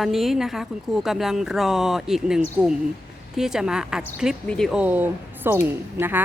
ตอนนี้นะคะคุณครูกำลังรออีกหนึ่งกลุ่ม ที่จะมาอัดคลิปวิดีโอส่งนะคะ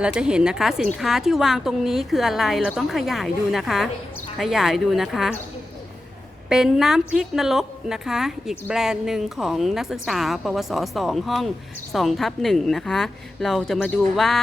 เราจะเห็นนะคะสินค้าที่วางตรงนี้คืออะไรเราต้องขยายดูนะคะ ขยายดูนะคะ เป็นน้ำพริกนรกนะคะ อีกแบรนด์หนึ่งของนักศึกษา ปวส 2 ห้อง2ทับ1นะคะ เราจะมาดูว่า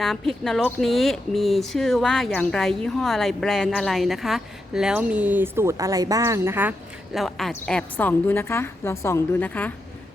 น้ำพริกนรกนี้มีชื่อว่าอย่างไรยี่ห้ออะไรแบรนด์อะไรนะคะ แล้วมีสูตรอะไรบ้างนะคะ เราอาจแอบส่องดูนะคะ เราส่องดูนะคะ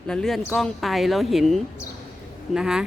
เราเลื่อนกล้องไปเราเห็นนะคะ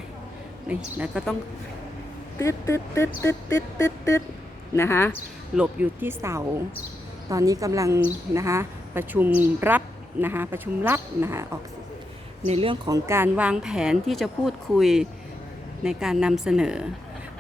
นี่แล้วก็ต้องตึ๊ดตึ๊ดตึ๊ดตึ๊ดตึ๊ดตึ๊ดตึ๊ดนะคะหลบอยู่ที่เสา ตอนนี้กำลังนะคะประชุมรับนะคะประชุมรับนะคะออกในเรื่องของการวางแผนที่จะพูดคุย ในการนำเสนอ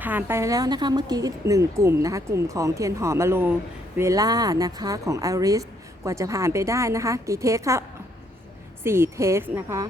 ผ่านไปแล้วนะคะเมื่อกี้หนึ่งกลุ่มนะคะ กลุ่มของเทียนหอมอโลเวล่านะคะของอาริสกว่าจะผ่านไปได้นะคะ กี่เทคครับสี่เทคนะคะ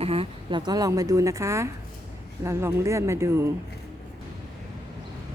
นะคะเราก็ลองมาดูนะคะ เราลองเลื่อนมาดู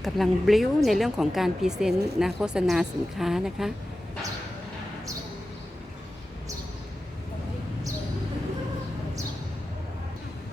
กำลังบลิ้วในเรื่องของการพรีเซนต์นะโฆษณาสินค้านะคะ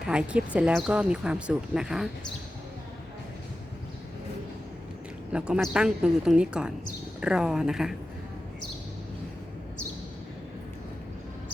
ถ่ายคลิปเสร็จแล้วก็มีความสุขนะคะ เราก็มาตั้งตัวอยู่ตรงนี้ก่อนรอนะคะ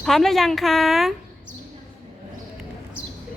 พร้อมแล้วยังคะ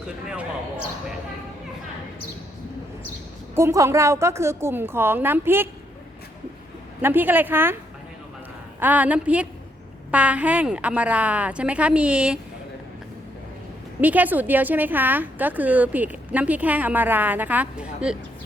ขึ้นไม่เอาหอมออกแม่กลุ่มของเราก็คือกลุ่มของน้ำพริก น้ำพริกอะไรคะไปให้เอมาลาอ่า น้ำพริกปลาแห้งอมราใช่ไหมคะ มี มีแค่สูตรเดียวใช่ไหมคะ ก็คือพริกน้ำพริกแห้งอมรานะคะ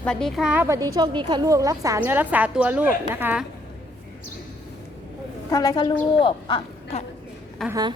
สวัสดีค่ะสวัสดีโชคดีค่ะลูกรักษาเนื้อรักษาตัวลูกนะคะทำอะไรคะลูกอะค่ะอะฮะ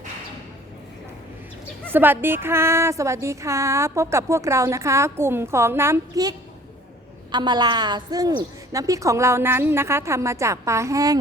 สวัสดีค่ะ สวัสดีค่ะ พบกับพวกเรานะคะ กลุ่มของน้ำพริกอมราซึ่งน้ำพริกของเรานั้นนะคะทำมาจากปลาแห้ง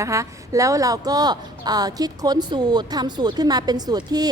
นะคะ แล้วเราก็เอ่อคิดค้นสูตรทำสูตรขึ้นมาเป็นสูตรที่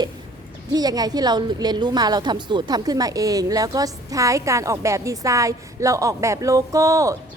ที่ยังไงที่เราเรียนรู้มาเราทำสูตรทำขึ้นมาเอง แล้วก็ใช้การออกแบบดีไซน์ เราออกแบบโลโก้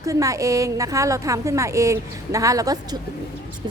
ขึ้นมาเองนะคะ เราทำขึ้นมาเองนะคะแล้วก็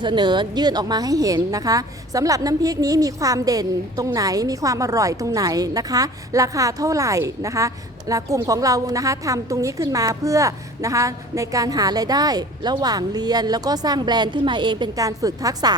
เสนอยื่นออกมาให้เห็นนะคะสำหรับน้ำพริกนี้มีความเด่นตรงไหนมีความอร่อยตรงไหนนะคะ ราคาเท่าไหร่นะคะและกลุ่มของเรานะคะทำตรงนี้ขึ้นมาเพื่อนะคะในการหารายได้ระหว่างเรียนแล้วก็สร้างแบรนด์ขึ้นมาเองเป็นการฝึกทักษะ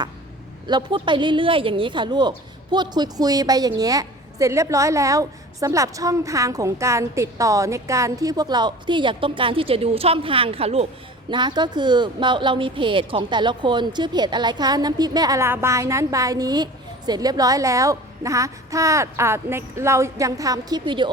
เราพูดไปเรื่อยๆ อย่างนี้ค่ะลูก พูดคุยๆไปอย่างเงี้ยเสร็จเรียบร้อยแล้วสำหรับช่องทางของการติดต่อในการที่พวกเราที่อยากต้องการที่จะดูช่องทางค่ะลูกนะคะก็คือเราเรามีเพจของแต่ละคนชื่อเพจอะไรคะน้ำพริกแม่อาราบายนั้นบายนี้ เสร็จเรียบร้อยแล้วนะคะถ้าอ่าในเรายังทำคลิปวิดีโอ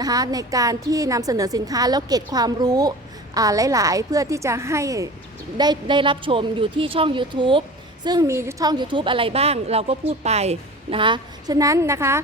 นะคะในการที่นำเสนอสินค้าแล้วเก็บความรู้หลาย ๆ เพื่อที่จะให้ได้ได้รับชมอยู่ที่ช่อง YouTube ซึ่งมีช่อง YouTube อะไรบ้างเราก็พูดไป นะคะฉะนั้นนะคะ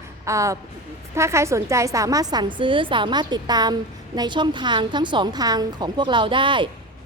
ถ้าใครสนใจสามารถสั่งซื้อสามารถติดตามในช่องทางทั้งสองทางของพวกเราได้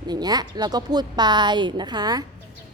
อย่างเงี้ยเราก็พูดไปนะคะ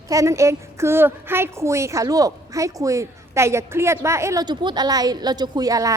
แค่นั้นเองคือให้คุยค่ะลูกให้คุยแต่อย่าเครียดว่าเอ๊ะเราจะพูดอะไรเราจะคุยอะไร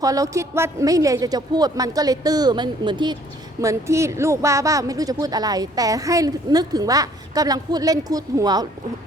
พอเราคิดว่าไม่เลยจะจะพูด มันก็เลยตื้อมันเหมือนที่เหมือนที่ลูกว่าว่าไม่รู้จะพูดอะไร แต่ให้นึกถึงว่ากำลังพูดเล่นคูดหัว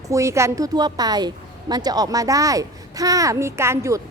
คุยกันทั่ว ๆ ไป มันจะออกมาได้ ถ้ามีการหยุด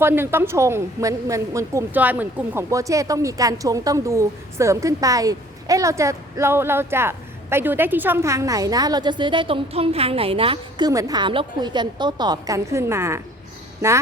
คนหนึ่งต้องชงเหมือนเหมือนเหมือนกลุ่มจอยเหมือนกลุ่มของโปรเช่ต้องมีการชงต้องดูเสริมขึ้นไป เอ๊ะเราจะเราเราจะไปดูได้ที่ช่องทางไหนนะ เราจะซื้อได้ตรงช่องทางไหนนะ คือเหมือนถามแล้วคุยกันโต้ตอบกันขึ้นมานะ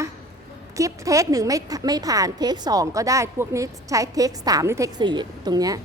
คลิปเทคหนึ่งไม่ไม่ผ่านเทคสองก็ได้พวกนี้ใช้เทคสามหรือเทคสี่ตรงเนี้ย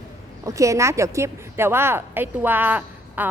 โอเคนะ เดี๋ยวคลิปแต่ว่าไอตัว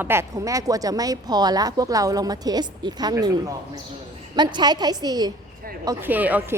แบตของแม่กลัวจะไม่พอละพวกเราลองมาเทสอีกครั้งหนึ่งลองแม่เออมันใช้ไทซีใช่โอเค โอเค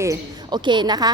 โอเคนะคะ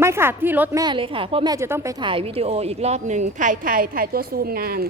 ไม่ค่ะ ที่รถแม่เลยค่ะ เพราะแม่จะต้องไปถ่ายวิดีโออีกรอบหนึ่งถ่ายถ่ายถ่ายตัวซูมงาน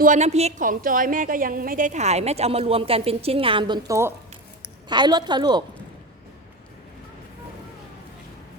ตัวน้ำพริกของจอยแม่ก็ยังไม่ได้ถ่าย แม่จะเอามารวมกันเป็นชิ้นงานบนโต๊ะ ท้ายรถค่ะลูก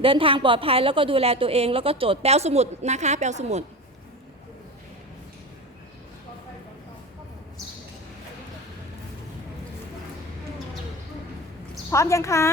เดินทางปลอดภัยแล้วก็ดูแลตัวเองแล้วก็โจทย์แปลสมุดนะคะ แปลสมุด พร้อมยังคะ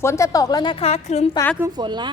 ฝนจะตกแล้วนะคะ ครึ้มฟ้าครึ้มฝนละ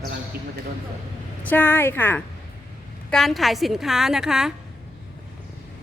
กำลังคิดว่าจะโดนฝนใช่ค่ะ การขายสินค้านะคะ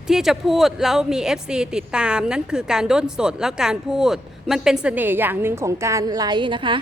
ที่จะพูดแล้วมี FC ติดตามนั่นคือการด้นสดแล้วการพูด มันเป็นเสน่ห์อย่างหนึ่งของการไลฟ์นะคะ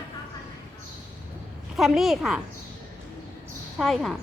แคมรี่ค่ะ ใช่ค่ะ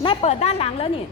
แม่เปิดด้านหลังแล้วนี่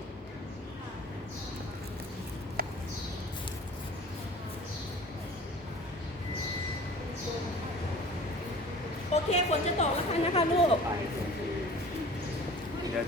โอเคฝนจะตกแล้วค่ะนะคะลูก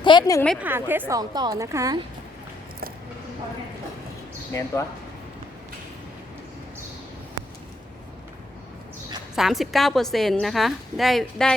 เทสหนึ่งไม่ผ่านเทสสองต่อนะคะ เนียนตัว39%นะคะ ได้ได้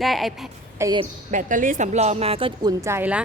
ได้ไอแพไอแบตเตอรี่สำรองมาก็อุ่นใจละ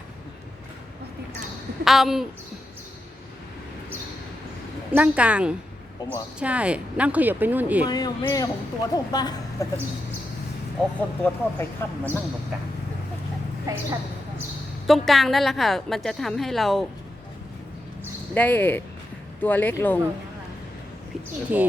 อืมนั่งกลาง ผมเหรอใช่ นั่งขยบไปนู่นอีก ไม่เอาแม่ผมตัวเท่าบ้านเอาคนตัวเท่าไททันมานั่งตรงกลางตรงกลางนั่นแหละค่ะ มันจะทำให้เราได้ตัวเล็กลงที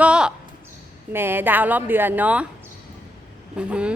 ก็แหมดาวรอบเดือนเนาะอือหือ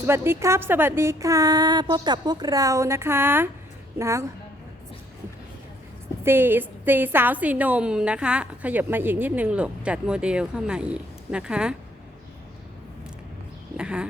สวัสดีครับ สวัสดีค่ะ พบกับพวกเรานะคะนะสี่สี่สาวสี่นมนะคะ ขยับมาอีกนิดนึงหลกจัดโมเดลเข้ามาอีกนะคะนะคะ